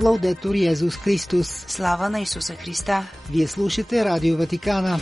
Лаудетор Йезус Христос. Слава на Исуса Христа! Вие слушате Радио Ватикана.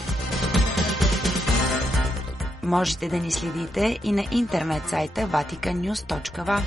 Можете да ни следите и на интернет сайта vaticannews.va.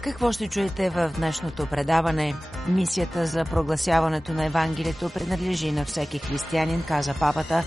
Какво ще чуете в днешното предаване? Мисията за прогласяването на Евангелието принадлежи на всеки християнин, каза папата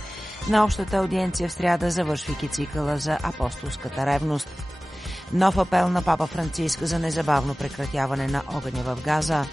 на общата аудиенция в сряда, завършвайки цикъла за апостолската ревност. Нов апел на папа Франциск за незабавно прекратяване на огъня в Газа.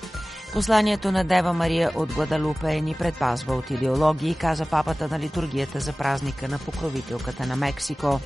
Посланието на Дева Мария от Гладалупе ни предпазва от идеологии, каза папата на литургията за празника на покровителката на Мексико.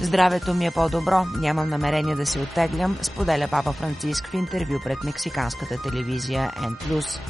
Здравето ми е по-добро, нямам намерение да се оттеглям, споделя папа Франциск в интервю пред мексиканската телевизия N+.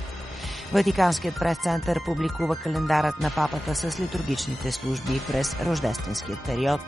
Ватиканският прес-център публикува календарът на папата с литургичните служби през рождественският период.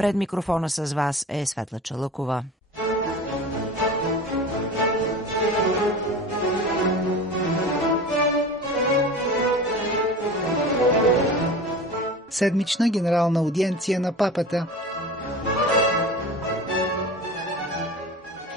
Пред микрофона с вас е Светла Чалъкова. Седмична генерална аудиенция на папата.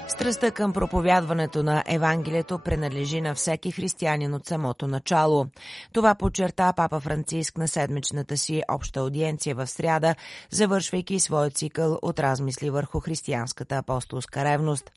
Страстта към проповядването на Евангелието принадлежи на всеки християнин от самото начало. Това подчерта папа Франциск на седмичната си обща аудиенция в сряда, завършвайки своя цикъл от размисли върху християнската апостолска ревност.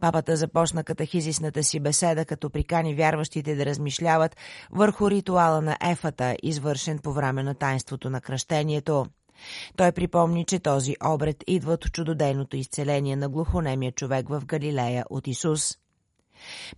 Папата започна катехизисната си беседа, като прикани вярващите да размишляват върху ритуала на ефата, извършен по време на тайнството на кръщението. Той припомни, че този обред идва от чудодейното изцеление на глухонемия човек в Галилея от Исус.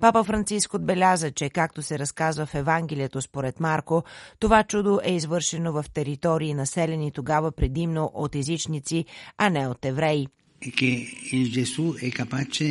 Папа Франциск отбеляза, че както се разказва в Евангелието според Марко, това чудо е извършено в територии населени тогава предимно от езичници, а не от евреи. Che il capace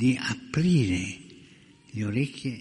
di aprire le orecchie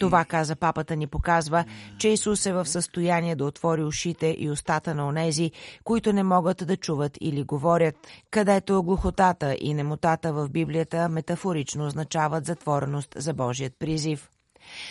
това, каза папата, ни показва, че Исус е в състояние да отвори ушите и устата на онези, които не могат да чуват или говорят, където глухотата и немотата в Библията метафорично означават затвореност за Божият призив.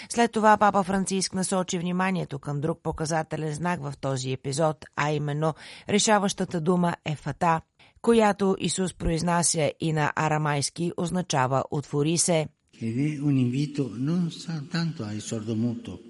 След това папа Франциск насочи вниманието към друг показателен знак в този епизод, а именно решаващата дума е фата, която Исус произнася и на арамайски означава «отвори се». Ed è un invito non soltanto al sordomuto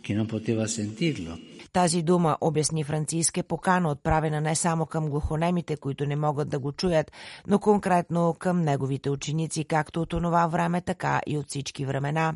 che non poteva sentirlo, Тази дума, обясни Франциск, е покана отправена не само към глухонемите, които не могат да го чуят, но конкретно към неговите ученици, както от онова време, така и от всички времена.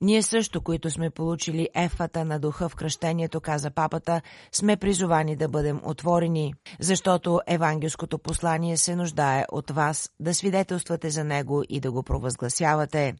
Ние също, които сме получили ефата на духа в кръщението, каза папата, сме призовани да бъдем отворени, защото евангелското послание се нуждае от вас да свидетелствате за него и да го провъзгласявате.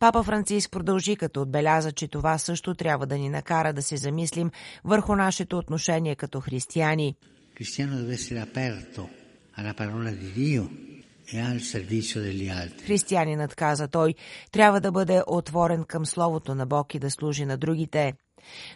Папа Франциск продължи като отбеляза, че това също трябва да ни накара да се замислим върху нашето отношение като християни. cristiano deve essere aperto alla parola di Dio altri. Християнинът, каза той, трябва да бъде отворен към Словото на Бог и да служи на другите.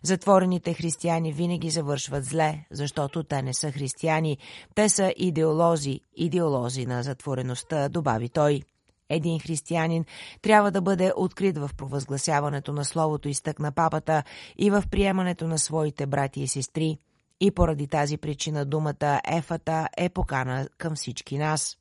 Затворените християни винаги завършват зле, защото те не са християни. Те са идеолози, идеолози на затвореността, добави той. Един християнин трябва да бъде открит в провъзгласяването на Словото, изтъкна папата, и в приемането на своите брати и сестри. И поради тази причина думата ефата е покана към всички нас.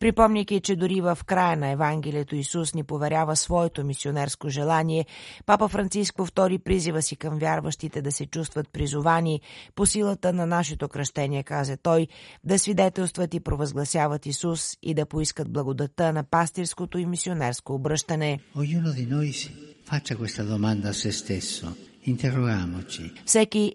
Припомняйки, че дори в края на Евангелието Исус ни поверява своето мисионерско желание, Папа Франциск повтори призива си към вярващите да се чувстват призовани по силата на нашето кръщение, каза той, да свидетелстват и провъзгласяват Исус и да поискат благодата на пастирското и мисионерско обръщане. Ognuno di noi si faccia questa domanda a se stesso, interrogamoci. Всеки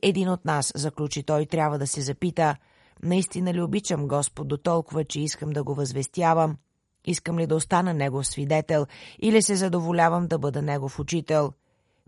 един от нас, заключи той, трябва да се запита – Наистина ли обичам Господ до толкова, че искам да го възвестявам? Искам ли да остана Негов свидетел или се задоволявам да бъда Негов учител?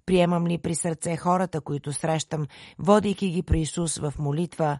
Приемам ли при сърце хората, които срещам, водейки ги при Исус в молитва?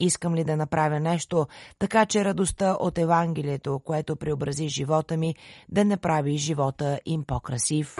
Искам ли да направя нещо, така че радостта от Евангелието, което преобрази живота ми, да направи живота им по-красив?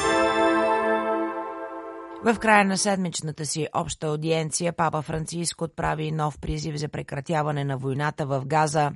В края на седмичната си обща аудиенция папа Франциск отправи нов призив за прекратяване на войната в Газа.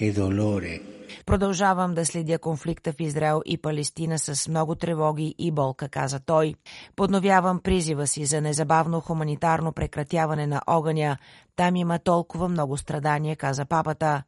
E Продължавам да следя конфликта в Израел и Палестина с много тревоги и болка, каза той. Подновявам призива си за незабавно хуманитарно прекратяване на огъня. Там има толкова много страдания, каза папата.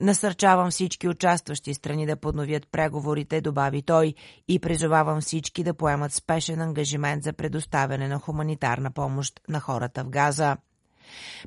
Насърчавам всички участващи страни да подновят преговорите, добави той, и призовавам всички да поемат спешен ангажимент за предоставяне на хуманитарна помощ на хората в Газа.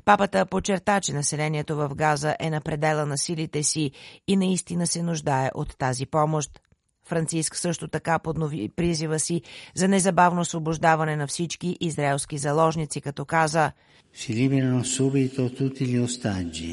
Папата подчерта, че населението в Газа е на предела на силите си и наистина се нуждае от тази помощ. Франциск също така поднови призива си за незабавно освобождаване на всички израелски заложници, като каза Си liberano subito tutti gli ostaggi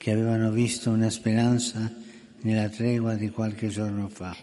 che avevano visto una speranza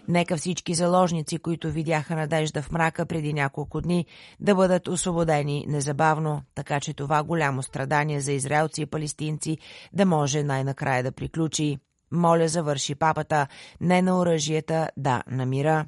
Нека всички заложници, които видяха надежда в мрака преди няколко дни, да бъдат освободени незабавно, така че това голямо страдание за израелци и палестинци да може най-накрая да приключи. Моля, завърши папата, не на оръжията, да на мира.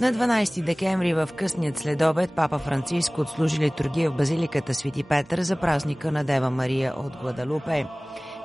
На 12 декември в късният следобед папа Франциск отслужи литургия в базиликата Свети Петър за празника на Дева Мария от Гладалупе.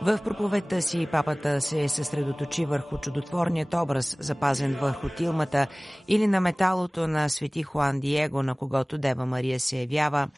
В проповедта си папата се съсредоточи върху чудотворният образ, запазен върху тилмата или на металото на свети Хуан Диего, на когото Дева Мария се явява.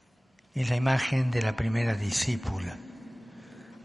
И la imagen de la primera discípula,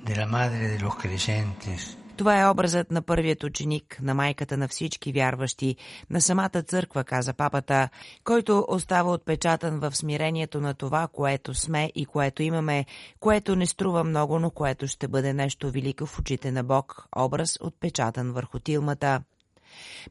de la madre de los creyentes, това е образът на първият ученик, на майката на всички вярващи, на самата църква, каза папата, който остава отпечатан в смирението на това, което сме и което имаме, което не струва много, но което ще бъде нещо велико в очите на Бог, образ отпечатан върху тилмата.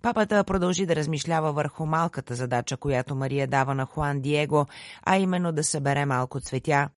Папата продължи да размишлява върху малката задача, която Мария дава на Хуан Диего, а именно да събере малко цветя.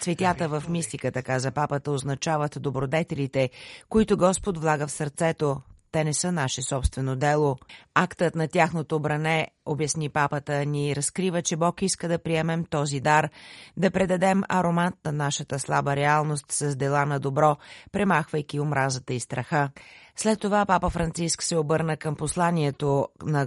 Цветята в мистиката, каза папата, означават добродетелите, които Господ влага в сърцето, те не са наше собствено дело. Актът на тяхното бране, обясни папата, ни разкрива, че Бог иска да приемем този дар, да предадем аромат на нашата слаба реалност с дела на добро, премахвайки омразата и страха. След това папа Франциск се обърна към посланието на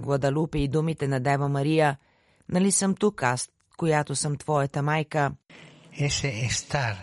Гладалупе и думите на Дева Мария. Нали съм тук аз, която съм твоята майка? Есе естар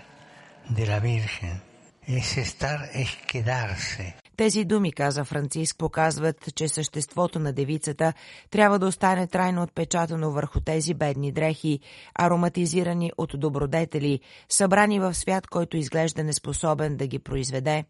de la Virgen, ese estar es quedarse. Тези думи, каза Франциск, показват, че съществото на девицата трябва да остане трайно отпечатано върху тези бедни дрехи, ароматизирани от добродетели, събрани в свят, който изглежда неспособен да ги произведе.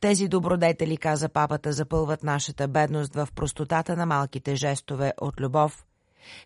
Тези добродетели, каза папата, запълват нашата бедност в простотата на малките жестове от любов.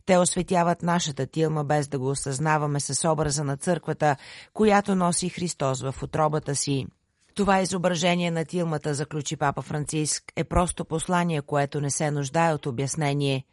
Те осветяват нашата тилма, без да го осъзнаваме с образа на църквата, която носи Христос в отробата си. Това изображение на тилмата, заключи папа Франциск, е просто послание, което не се нуждае от обяснение.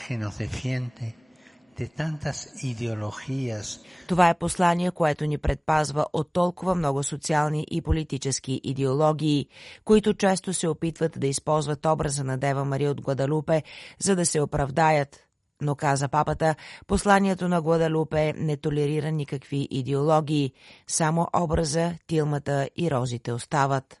Това е послание, което ни предпазва от толкова много социални и политически идеологии, които често се опитват да използват образа на Дева Мария от Гладалупе, за да се оправдаят, но каза папата, посланието на Гладалупе не толерира никакви идеологии, само образа, тилмата и розите остават.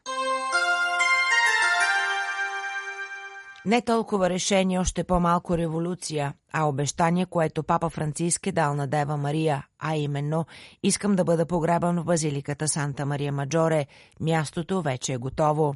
Не толкова решение, още по-малко революция, а обещание, което папа Франциск е дал на Дева Мария, а именно искам да бъда погребан в базиликата Санта Мария Маджоре. Мястото вече е готово.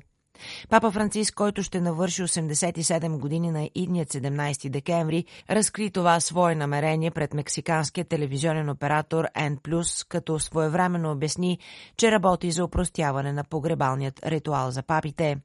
Папа Франциск, който ще навърши 87 години на идният 17 декември, разкри това свое намерение пред мексиканския телевизионен оператор N+, като своевременно обясни, че работи за упростяване на погребалният ритуал за папите.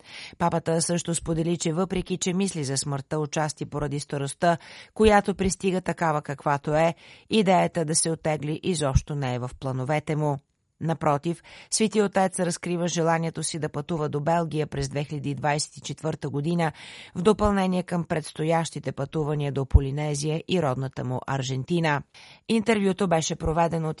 Папата също сподели, че въпреки, че мисли за смъртта участи поради старостта, която пристига такава каквато е, идеята да се отегли изобщо не е в плановете му. Напротив, Свети Отец разкрива желанието си да пътува до Белгия през 2024 година в допълнение към предстоящите пътувания до Полинезия и родната му Аржентина. Интервюто беше проведено от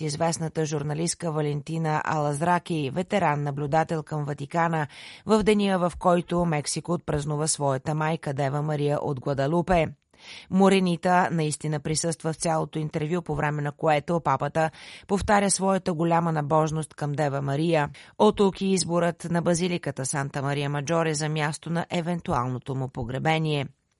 известната журналистка Валентина Алазраки, ветеран-наблюдател към Ватикана, в деня в който Мексико отпразнува своята майка Дева Мария от Гладалупе. Моренита наистина присъства в цялото интервю, по време на което папата повтаря своята голяма набожност към Дева Мария. От тук и изборът на базиликата Санта Мария Маджоре за място на евентуалното му погребение.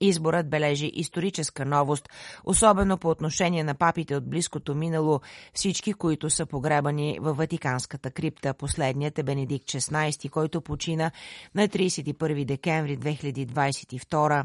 Изборът бележи историческа новост, особено по отношение на папите от близкото минало, всички, които са погребани във Ватиканската крипта. Последният е Бенедикт XVI, който почина на 31 декември 2022.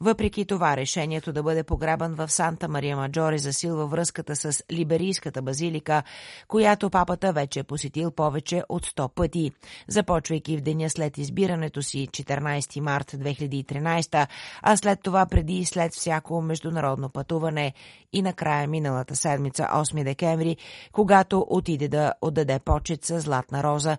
Въпреки това, решението да бъде пограбан в Санта Мария Маджоре засилва връзката с Либерийската базилика, която папата вече е посетил повече от 100 пъти, започвайки в деня след избирането си 14 март 2013, а след това преди и след всяко международно пътуване и накрая миналата седмица 8 декември, когато отиде да отдаде почет с златна роза,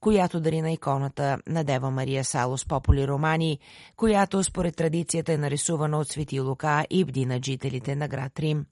която дари на иконата на Дева Мария Салос Пополи Романи, която според традицията Библията е нарисувана от Свети Лука и бди над жителите на град Рим.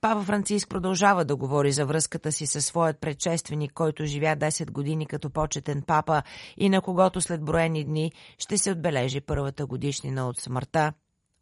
Папа Франциск продължава да говори за връзката си със своят предшественик, който живя 10 години като почетен папа и на когото след броени дни ще се отбележи първата годишнина от смъртта.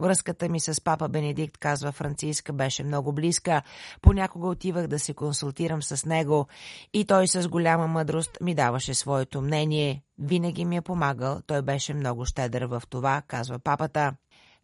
Връзката ми с папа Бенедикт, казва Франциска, беше много близка. Понякога отивах да се консултирам с него и той с голяма мъдрост ми даваше своето мнение. Винаги ми е помагал, той беше много щедър в това, казва папата.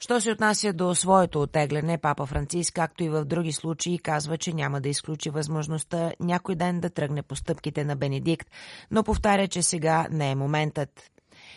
Що се отнася до своето отегляне, папа Франциск, както и в други случаи, казва, че няма да изключи възможността някой ден да тръгне по стъпките на Бенедикт, но повтаря, че сега не е моментът.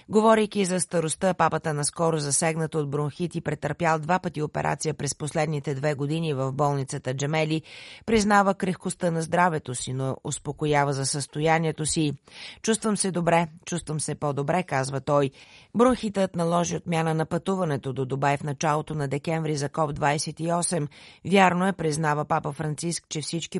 Говорейки за старостта, папата наскоро засегнат от бронхит и претърпял два пъти операция през последните две години в болницата Джамели, признава крехкостта на здравето си, но успокоява за състоянието си. Чувствам се добре, чувствам се по-добре, казва той. Бронхитът наложи отмяна на пътуването до Дубай в началото на декември за КОП-28. Вярно е, признава папа Франциск, че всички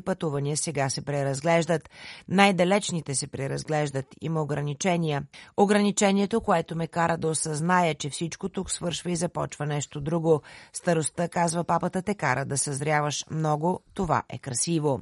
пътувания сега се преразглеждат. Най-далечните се преразглеждат. Има ограничения. Ограничението нещо, което ме кара да осъзная, че всичко тук свършва и започва нещо друго. Старостта, казва папата, те кара да съзряваш много. Това е красиво.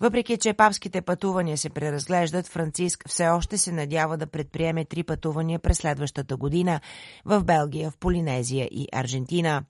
Въпреки, че папските пътувания се преразглеждат, Франциск все още се надява да предприеме три пътувания през следващата година в Белгия, в Полинезия и Аржентина.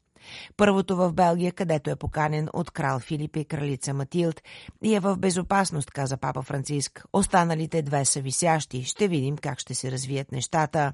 Първото в Белгия, където е поканен от крал Филип и кралица Матилд и е в безопасност, каза папа Франциск. Останалите две са висящи. Ще видим как ще се развият нещата.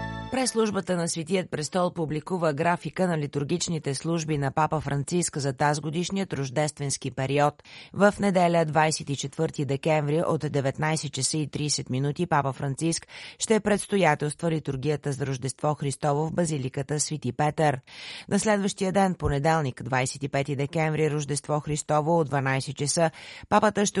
Прес-службата на Светият престол публикува графика на литургичните служби на Папа Франциск за тази годишният рождественски период. В неделя 24 декември от 19 часа и 30 минути Папа Франциск ще предстоятелства литургията за Рождество Христово в базиликата Свети Петър. На следващия ден, понеделник, 25 декември, Рождество Христово от 12 часа, папата ще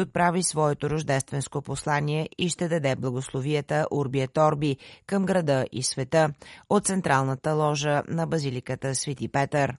отправи своето рождественско послание и ще даде благословията Урбия Торби към града и света от централната ложа на базиликата Свети Петър.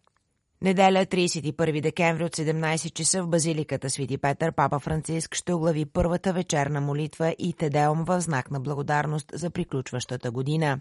Неделя 31 декември от 17 часа в базиликата Свети Петър Папа Франциск ще оглави първата вечерна молитва и тедеум в знак на благодарност за приключващата година.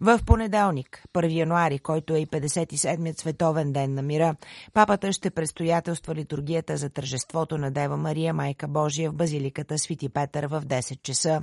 В понеделник, 1 януари, който е и 57-ят световен ден на мира, папата ще предстоятелства литургията за тържеството на Дева Мария, Майка Божия в базиликата Свети Петър в 10 часа.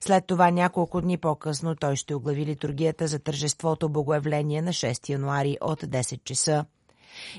След това няколко дни по-късно той ще оглави литургията за тържеството Богоявление на 6 януари от 10 часа.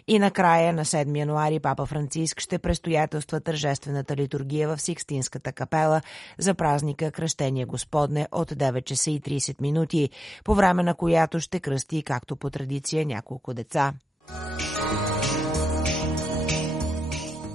И накрая на 7 януари Папа Франциск ще престоятелства тържествената литургия в Сикстинската капела за празника Кръщение Господне от 9 часа и 30 минути, по време на която ще кръсти, както по традиция, няколко деца.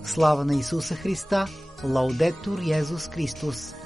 Слава на Исуса Христа! Лаудетур Йезус Христос!